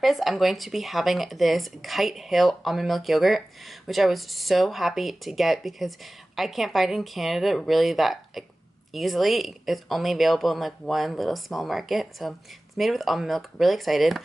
breakfast, I'm going to be having this Kite Hill almond milk yogurt, which I was so happy to get because I can't find in Canada really that like, easily. It's only available in like one little small market. So it's made with almond milk. Really excited.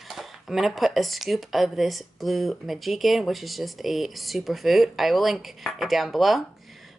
I'm going to put a scoop of this blue Majikan, which is just a superfood. I will link it down below.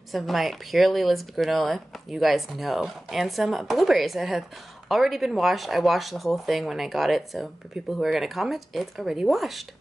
Some of my Purely Elizabeth granola, you guys know. And some blueberries that have already been washed. I washed the whole thing when I got it, so for people who are going to comment, it's already washed.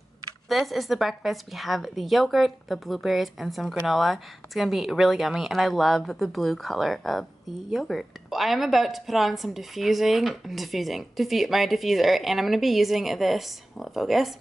This is the breakfast. We have the yogurt, the blueberries, and some granola. It's going to be really yummy, and I love the blue color of the yogurt. I am about to put on some diffusing, diffusing, diffuse my diffuser, and I'm going to be using this, will it focus?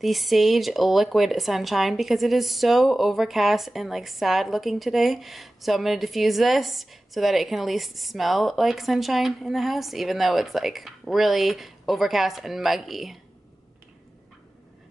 The Saje Liquid Sunshine because it is so overcast and like sad looking today. So I'm going to diffuse this so that it can at least smell like sunshine in the house even though it's like really overcast and muggy.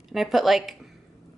And I put like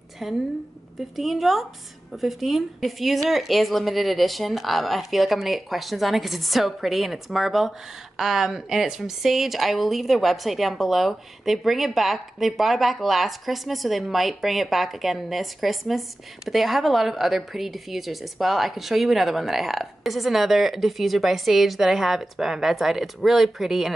10, 15 drops 15. Diffuser is limited edition. Um, I feel like I'm gonna get questions on it because it's so pretty and it's marble. Um, and it's from Saje. I will leave their website down below. They bring it back, they brought it back last Christmas, so they might bring it back again this Christmas. But they have a lot of other pretty diffusers as well. I can show you another one that I have. This is another diffuser by Saje that I have. It's by my bedside. It's really pretty and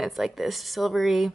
it's like this silvery,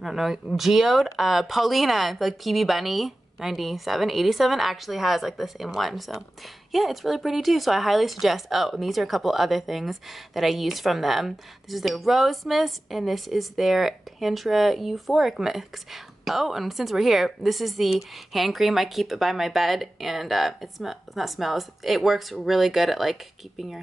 I don't know, geode. Uh, Paulina, like PB Bunny 97 87 actually has like the same one. So yeah it's really pretty too. So i highly suggest oh and these are a couple other things that i used from them. This is their rose mist and this is their tantra euphoric mix. Oh and since we're here this is the hand cream i keep it by my bed and uh it smells not smells it works really good at like keeping your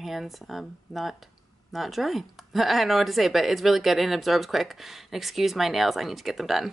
hands um not not dry. I don't know what to say but it's really good and absorbs quick. Excuse my nails i need to get them done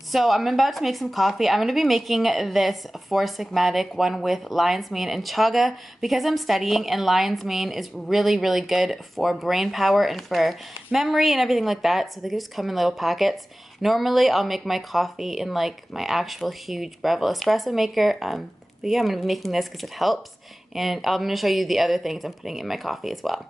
so I'm about to make some coffee. I'm going to be making this Four Sigmatic one with lion's mane and chaga because I'm studying and lion's mane is really, really good for brain power and for memory and everything like that. So they just come in little packets. Normally I'll make my coffee in like my actual huge Breville espresso maker. Um, but yeah, I'm going to be making this because it helps. And I'm going to show you the other things I'm putting in my coffee as well.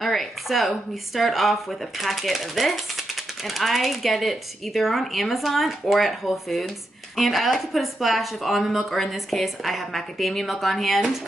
All right, so we start off with a packet of this and I get it either on Amazon or at Whole Foods. And I like to put a splash of almond milk, or in this case, I have macadamia milk on hand.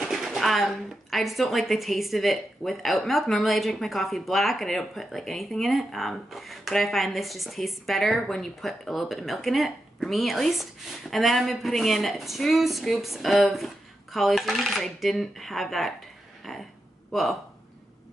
Um, I just don't like the taste of it without milk. Normally I drink my coffee black and I don't put like anything in it. Um, but I find this just tastes better when you put a little bit of milk in it, for me at least. And then I'm putting in two scoops of collagen because I didn't have that, uh, well,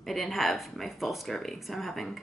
I didn't have my full scurvy. So I'm having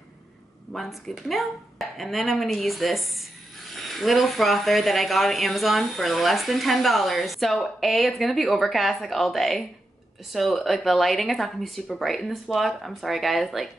one scoop now. And then I'm gonna use this little frother that I got on Amazon for less than $10. So A, it's gonna be overcast like all day. So like the lighting is not gonna be super bright in this vlog. I'm sorry guys, like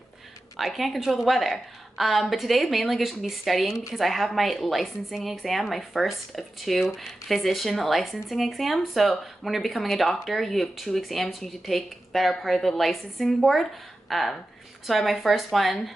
I can't control the weather. Um, but today mainly just gonna be studying because I have my licensing exam, my first of two physician licensing exams. So when you're becoming a doctor, you have two exams you need to take that are part of the licensing board. Um, so I have my first one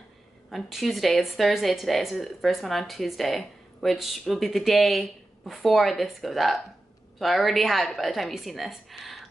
on Tuesday. It's Thursday today, so the first one on Tuesday, which will be the day before this goes up. So I already had it by the time you've seen this.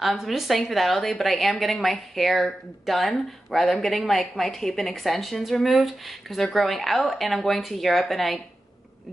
Um, so I'm just studying for that all day, but I am getting my hair done. Rather, I'm getting my, my tape and extensions removed because they're growing out and I'm going to Europe and I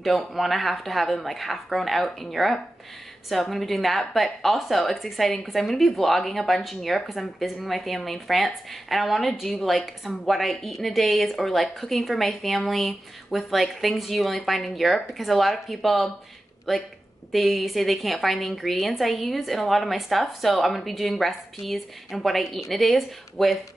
don't want to have to have them like half grown out in Europe. So I'm gonna be doing that. But also it's exciting because I'm gonna be vlogging a bunch in Europe because I'm visiting my family in France. And I wanna do like some what I eat in a days or like cooking for my family with like things you only find in Europe because a lot of people like they say they can't find the ingredients I use in a lot of my stuff. So I'm gonna be doing recipes and what I eat in a days with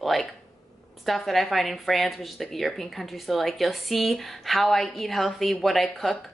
like stuff that I find in France, which is like a European country. So like you'll see how I eat healthy, what I cook,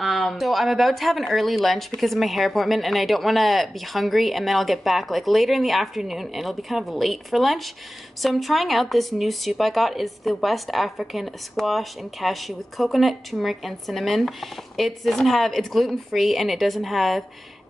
um, so I'm about to have an early lunch because of my hair appointment and I don't want to be hungry and then I'll get back like later in the afternoon and it'll be kind of late for lunch. So I'm trying out this new soup I got. It's the West African squash and cashew with coconut, turmeric, and cinnamon. It doesn't have, it's gluten free and it doesn't have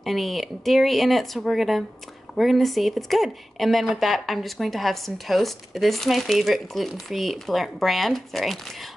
any dairy in it. So we're gonna we're gonna see if it's good. And then with that, I'm just going to have some toast. This is my favorite gluten-free brand, sorry.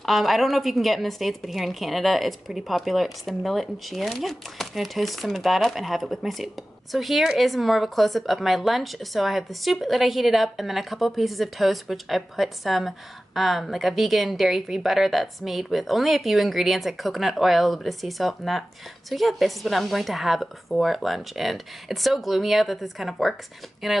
Um, I don't know if you can get in the States, but here in Canada, it's pretty popular. It's the millet and chia, yeah. I'm gonna toast some of that up and have it with my soup. So here is more of a close-up of my lunch. So I have the soup that I heated up and then a couple pieces of toast, which I put some um, like a vegan dairy-free butter that's made with only a few ingredients like coconut oil, a little bit of sea salt and that. So yeah, this is what I'm going to have for lunch. And it's so gloomy out that this kind of works. And I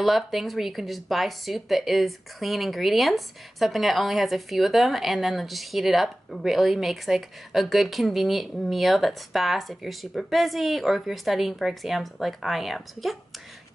love things where you can just buy soup that is clean ingredients, something that only has a few of them, and then just heat it up. Really makes like a good convenient meal that's fast if you're super busy or if you're studying for exams like I am. So yeah,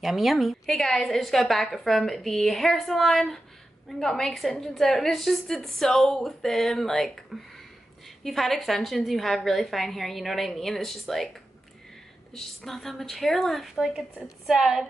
yummy yummy. Hey guys, I just got back from the hair salon and got my extensions out and it's just it's so thin like if you've had extensions you have really fine hair you know what I mean? It's just like there's just not that much hair left like it's it's sad.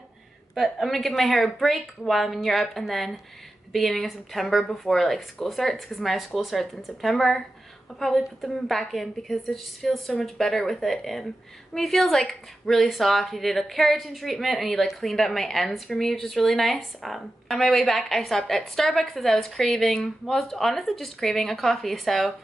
But I'm gonna give my hair a break while I'm in Europe and then the beginning of September before like school starts because my school starts in September I'll probably put them back in because it just feels so much better with it. And I mean, it feels like really soft. He did a keratin treatment and he like cleaned up my ends for me, which is really nice. Um, on my way back, I stopped at Starbucks as I was craving, well, was honestly just craving a coffee. So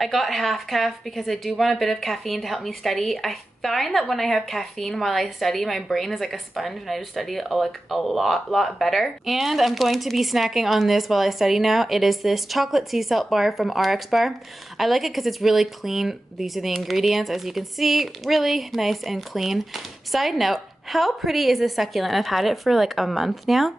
I got half caf because I do want a bit of caffeine to help me study. I find that when I have caffeine while I study, my brain is like a sponge and I just study a, like a lot, lot better. And I'm going to be snacking on this while I study now. It is this chocolate sea salt bar from RX Bar. I like it because it's really clean. These are the ingredients, as you can see, really nice and clean. Side note, how pretty is this succulent? I've had it for like a month now.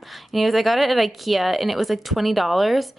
Anyways, I got it at Ikea and it was like $20.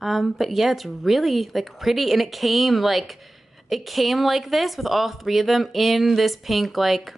Um, but yeah, it's really like pretty and it came like, it came like this with all three of them in this pink like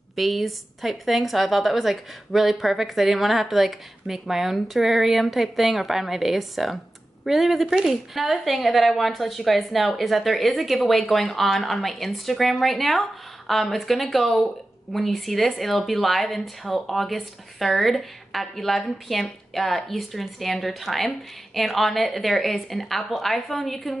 vase type thing. So I thought that was like really perfect because I didn't want to have to like make my own terrarium type thing or find my vase. So really, really pretty. Another thing that I wanted to let you guys know is that there is a giveaway going on on my Instagram right now. Um, it's gonna go when you see this, it'll be live until August 3rd at 11 p.m. Uh, Eastern Standard Time. And on it, there is an Apple iPhone you can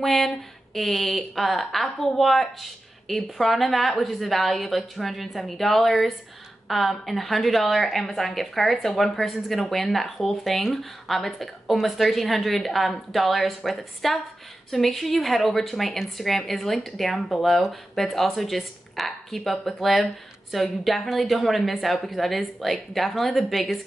win, a uh, Apple Watch, a Prana mat, which is a value of like $270, um, and a $100 Amazon gift card. So one person's gonna win that whole thing. Um, it's like almost $1,300 um, worth of stuff. So make sure you head over to my Instagram, is linked down below, but it's also just Keep Up With Liv So you definitely don't want to miss out because that is like definitely the biggest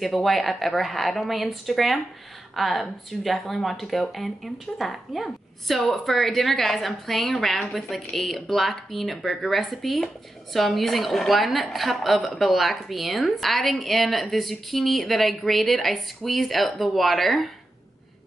giveaway I've ever had on my Instagram. Um, so you definitely want to go and enter that, yeah. So for dinner, guys, I'm playing around with like a black bean burger recipe. So I'm using one cup of black beans, adding in the zucchini that I grated. I squeezed out the water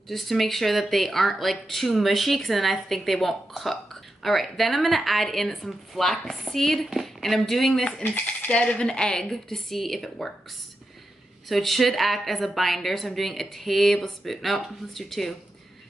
just to make sure that they aren't like too mushy because then I think they won't cook. All right, then I'm gonna add in some flaxseed and I'm doing this instead of an egg to see if it works. So it should act as a binder. So I'm doing a tablespoon, no, let's do two.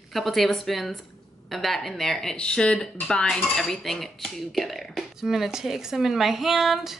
A couple tablespoons of that in there and it should bind everything together. So I'm gonna take some in my hand.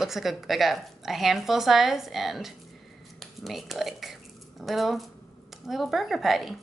Looks like a, like a, a handful size and make like a little, little burger patty.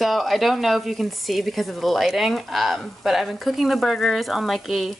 So I don't know if you can see because of the lighting, um, but I've been cooking the burgers on like a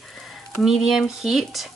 medium heat,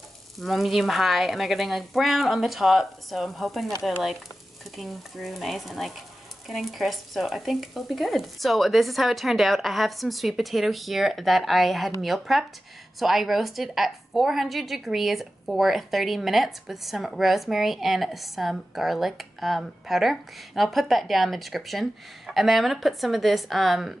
medium high, and they're getting like brown on the top. So I'm hoping that they're like cooking through nice and like getting crisp so I think it'll be good. So this is how it turned out. I have some sweet potato here that I had meal prepped. So I roasted at 400 degrees for 30 minutes with some rosemary and some garlic um, powder. And I'll put that down in the description. And then I'm to put some of this um,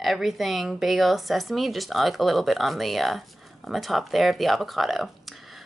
everything bagel sesame just like a little bit on the, uh, on the top there of the avocado.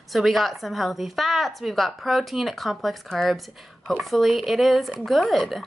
So we got some healthy fats, we've got protein, complex carbs. Hopefully it is good.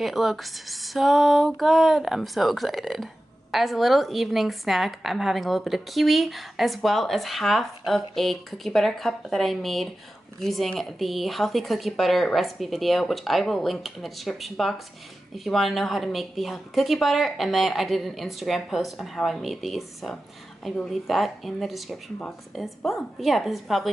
It looks so good. I'm so excited. As a little evening snack, I'm having a little bit of kiwi as well as half of a cookie butter cup that I made using the healthy cookie butter recipe video, which I will link in the description box if you want to know how to make the healthy cookie butter. And then I did an Instagram post on how I made these, so I will leave that in the description box as well. But yeah, this is probably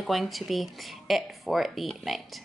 going to be it for the night.